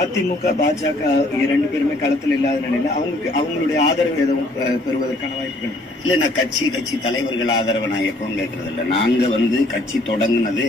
அதிமுக பாஜக இரண்டு பேருமே களத்தில் இல்லாத நிலையில அவங்களுக்கு அவங்களுடைய ஆதரவு எதுவும் பெறுவதற்கான வாய்ப்புகள் இல்லை இல்ல நான் கட்சி கட்சி தலைவர்கள் ஆதரவை நான் எப்பவும் கேட்கறது இல்லை. நாங்க வந்து கட்சி தொடங்கினது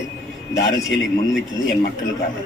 இந்த அரசியலை முன்வைத்தது என் மக்களுக்காக.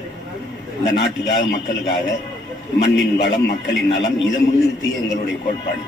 இந்த நாட்டுக்காக மக்களுக்காக. மண்ணின் வளம் மக்களின் நலம் இதை முன்னிறுத்திய எங்களுடைய கோட்பாடு.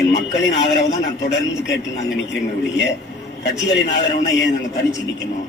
என் மக்களின் ஆதரவை தான் நான் தொடர்ந்து கேட்டு நாங்கள் நிற்கிறோமே ஒழிய கட்சிகளின் ஆதரவுனா ஏன் நாங்கள் தனிச்சு நிற்கணும்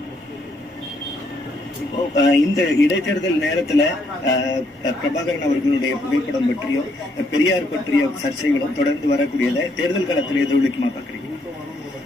இந்த இடைத்தேர்தல் நேரத்துல பிரபாகரன் அவர்களுடைய புகைப்படம் பற்றியும் பெரியார் பற்றிய சர்ச்சைகளும் தொடர்ந்து வரக்கூடியல தேர்தல் காலத்தில் எதிரொலிக்குமா பாக்குறீங்க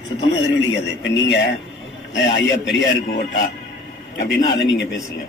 சுத்தமா எதிரொலிக்காது இப்ப நீங்க ஐயா பெரியாருக்கு ஓட்டா அப்படின்னா அதை நீங்க பேசுங்க.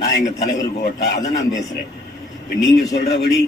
நான் எங்க தலைவருக்கு ஓட்டா அதை நான் பேசுறேன். இப்ப நீங்க சொல்றபடி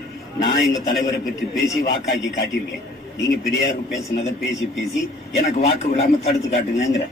நான் எங்க தலைவரை பற்றி பேசி வாக்காக்கி காட்டியிருக்கேன். நீங்க பெரியாருக்கு பேசினதை பேசி பேசி எனக்கு வாக்கு விடாம தடுத்து காட்டுங்கிற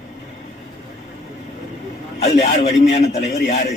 அதுல யார் வலிமையான தலைவர் யாரு?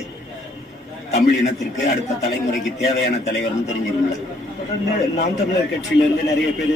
தமிழ் இனத்திற்கு அடுத்த தலைமுறைக்கு தேவையான தலைவர்னு தெரிஞ்சிருக்கல நாம் தமிழர் கட்சியில இருந்து நிறைய பேர்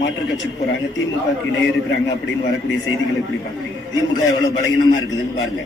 மாற்றுக் கட்சிக்கு போறாங்க. திமுக இடையே இருக்கிறாங்க அப்படின்னு வரக்கூடிய செய்திகளை எப்படி பாக்குறீங்க திமுக எவ்வளவு பலகீனமா இருக்குதுன்னு பாருங்க.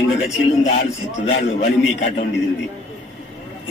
எங்க கட்சியில இந்த ஆள் செத்துதான் வலிமையை காட்ட வேண்டியது இருக்கு.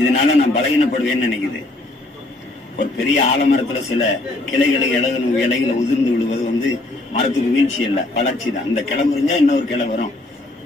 இதனால நான் பலகீனப்படுவேன்னு நினைக்குது. ஒரு பெரிய ஆலமரத்துல சில கிளைகளை இலகணும் இலைகளை உதிர்ந்து விழுவது வந்து மரத்துக்கு வீழ்ச்சி இல்ல வளர்ச்சி தான். இந்த கிளை முறிஞ்சா இன்னொரு கிளை வரும்.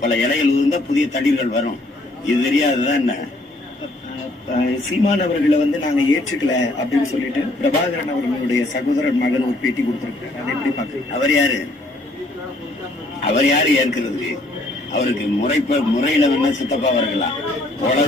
பல இலைகள் உதிர்ந்தா புதிய தடிர்கள் வரும். இது தெரியாதுதான் என்ன? சீமான் அவர்களை வந்து நாங்க ஏற்றுக்கல அப்படின்னு சொல்லிட்டு பிரபாகரன் அவர்களுடைய சகோதரர் மகன் ஒரு பேட்டி கொடுத்திருக்காரு அதை எப்படி பாக்குறீங்க அவர் யாரு? அவர் யாரு ஏற்கிறது? அவருக்கு முறைப்ப முறையில வேணா சித்தப்பா இருக்கலாம் உலக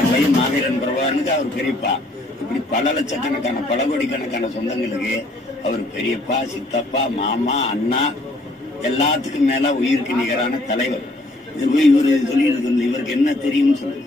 என் பையன் மாவீரன் பிரபாகரனுக்கு அவர் பெரியப்பா. இப்படி பல லட்சக்கணக்கான பல கோடிக்கணக்கான சொந்தங்களுக்கு அவர் பெரியப்பா சித்தப்பா மாமா அண்ணா எல்லாத்துக்கும் மேல உயிருக்கு நிகரான தலைவர். இது போய் இவரு சொல்லிட்டு இவருக்கு என்ன தெரியும்னு சொல்லுங்க.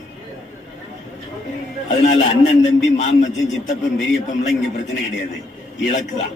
அதனால அண்ணன் தம்பி மாமச்சு சித்தப்பன் பெரியப்பம் எல்லாம் இங்க பிரச்சனை கிடையாது. இலக்கு தான்.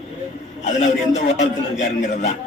அதுல அவர் எந்த ஓரத்தில் இருக்காருங்கிறது தான்.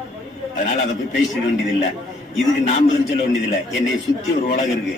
அதனால அதை போய் பேசிக்க வேண்டியதில்ல. இதுக்கு நான் பதில் சொல்ல வேண்டியதில்லை. என்னை சுத்தி ஒரு உலகம் இருக்கு.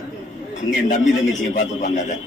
அங்க என் தம்பி தங்கச்சியை பார்த்துப்பாங்க அதை.